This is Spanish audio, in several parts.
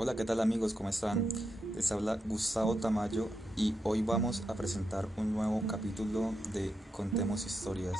Hola, ¿qué tal amigos? ¿Cómo están? Les habla Gustavo Tamayo y hoy vamos a presentar un nuevo capítulo de Contemos Historias.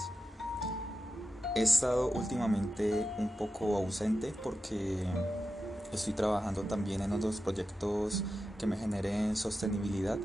He estado últimamente un poco ausente porque estoy trabajando también en otros proyectos que me generen sostenibilidad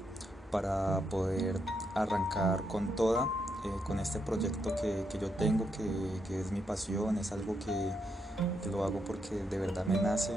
para poder arrancar con toda, eh, con este proyecto que, yo tengo, que, que, es mi pasión, es algo que, que lo hago porque de verdad me nace.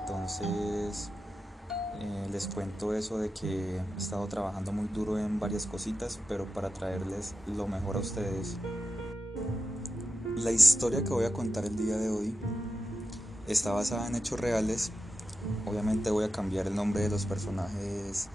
Entonces eh, les cuento eso de que he estado trabajando muy duro en varias cositas, pero para traerles lo mejor a ustedes. La historia que voy a contar el día de hoy está basada en hechos reales. Obviamente voy a cambiar el nombre de los personajes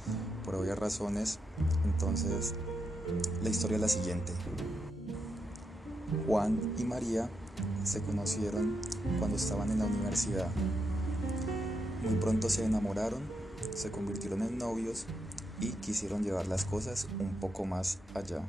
por obvias razones. Entonces, la historia es la siguiente. Juan y María se conocieron cuando estaban en la universidad. Muy pronto se enamoraron, se convirtieron en novios y quisieron llevar las cosas un poco más allá.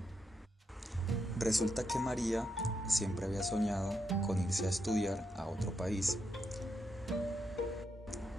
Resulta que María siempre había soñado con irse a estudiar a otro país,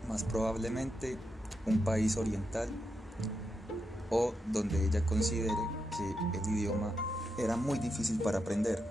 más probablemente un país oriental o donde ella considere que el idioma era muy difícil para aprender.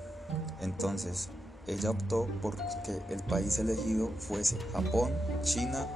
Entonces, ella optó por que el país elegido fuese Japón, China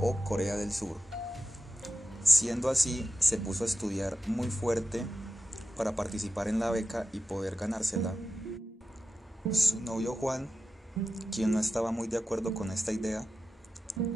o Corea del Sur. Siendo así, se puso a estudiar muy fuerte para participar en la beca y poder ganársela. Su novio Juan, quien no estaba muy de acuerdo con esta idea,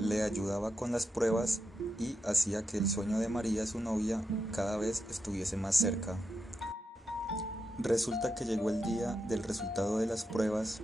le ayudaba con las pruebas y hacía que el sueño de María, su novia, cada vez estuviese más cerca. Resulta que llegó el día del resultado de las pruebas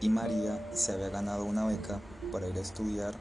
y María se había ganado una beca para ir a estudiar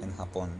en Japón.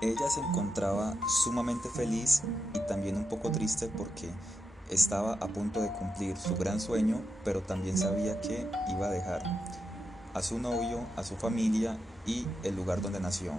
Ella se encontraba sumamente feliz y también un poco triste porque estaba a punto de cumplir su gran sueño, pero también sabía que iba a dejar a su novio, a su familia y el lugar donde nació.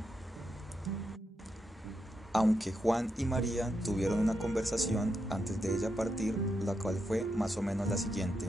Aunque Juan y María tuvieron una conversación antes de ella partir, la cual fue más o menos la siguiente.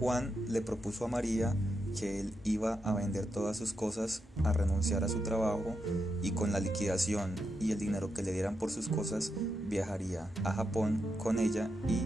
Juan le propuso a María que él iba a vender todas sus cosas, a renunciar a su trabajo y con la liquidación y el dinero que le dieran por sus cosas viajaría a Japón con ella y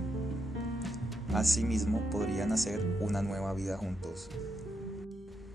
asimismo podrían hacer una nueva vida juntos.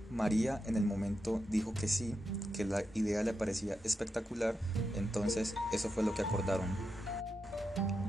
María en el momento dijo que sí, que la idea le parecía espectacular, entonces eso fue lo que acordaron.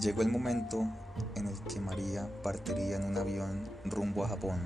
Llegó el momento en el que María partiría en un avión rumbo a Japón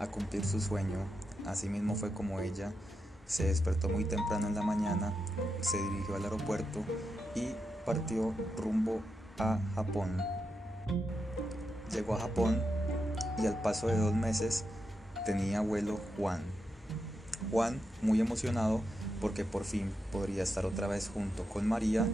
a cumplir su sueño. Asimismo fue como ella se despertó muy temprano en la mañana, se dirigió al aeropuerto y partió rumbo a Japón. Llegó a Japón y al paso de dos meses tenía vuelo Juan. Juan, muy emocionado porque por fin podría estar otra vez junto con María,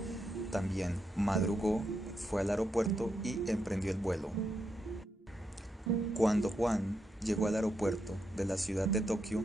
también madrugó, fue al aeropuerto y emprendió el vuelo. Cuando Juan llegó al aeropuerto de la ciudad de Tokio,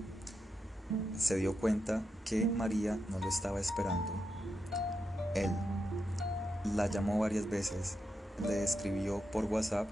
se dio cuenta que María no lo estaba esperando. Él la llamó varias veces, le escribió por WhatsApp,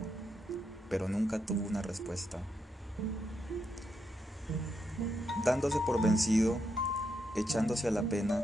pero nunca tuvo una respuesta. Dándose por vencido, echándose a la pena,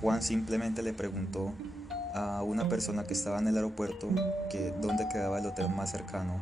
Juan simplemente le preguntó a una persona que estaba en el aeropuerto que dónde quedaba el hotel más cercano.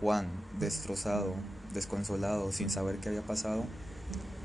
Juan, destrozado, desconsolado, sin saber qué había pasado,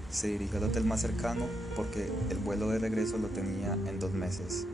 se dirigió al hotel más cercano porque el vuelo de regreso lo tenía en dos meses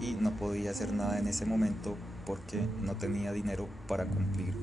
y no podía hacer nada en ese momento porque no tenía dinero para cumplir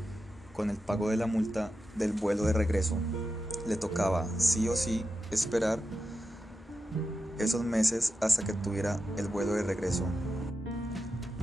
con el pago de la multa del vuelo de regreso. Le tocaba sí o sí esperar esos meses hasta que tuviera el vuelo de regreso.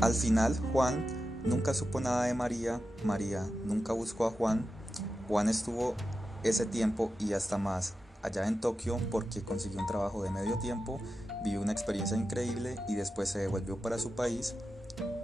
Al final, Juan nunca supo nada de María, María nunca buscó a Juan, Juan estuvo ese tiempo y hasta más allá en Tokio porque consiguió un trabajo de medio tiempo, vivió una experiencia increíble y después se devolvió para su país,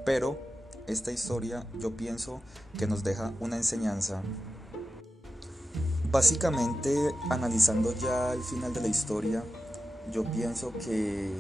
pero esta historia yo pienso que nos deja una enseñanza. Básicamente, analizando ya el final de la historia, yo pienso que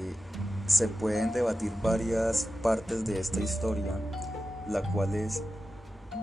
se pueden debatir varias partes de esta historia, la cual es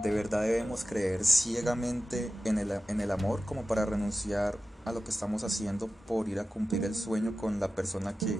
¿De verdad debemos creer ciegamente en el, en el amor como para renunciar a lo que estamos haciendo por ir a cumplir el sueño con la persona que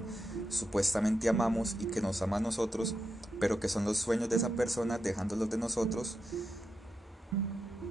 supuestamente amamos y que nos ama a nosotros, pero que son los sueños de esa persona dejándolos de nosotros?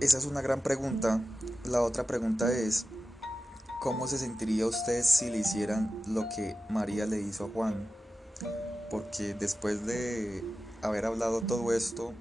Esa es una gran pregunta. La otra pregunta es, ¿cómo se sentiría usted si le hicieran lo que María le hizo a Juan? Porque después de haber hablado todo esto,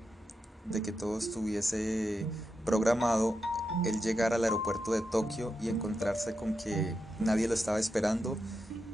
de que todo estuviese programado, el llegar al aeropuerto de Tokio y encontrarse con que nadie lo estaba esperando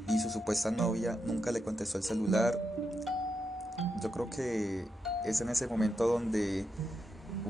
y su supuesta novia nunca le contestó el celular. Yo creo que es en ese momento donde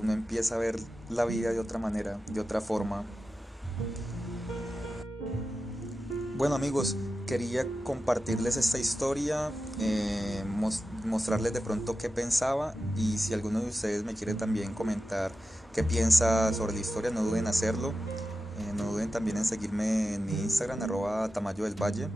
uno empieza a ver la vida de otra manera, de otra forma. Bueno amigos, quería compartirles esta historia, eh, mostrarles de pronto qué pensaba y si alguno de ustedes me quiere también comentar qué piensa sobre la historia, no duden en hacerlo. Eh, no duden también en seguirme en mi Instagram, arroba Tamayo del Valle.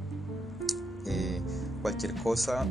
Eh, cualquier cosa,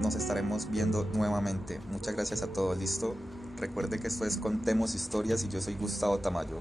nos estaremos viendo nuevamente. Muchas gracias a todos, listo. Recuerde que esto es Contemos Historias y yo soy Gustavo Tamayo.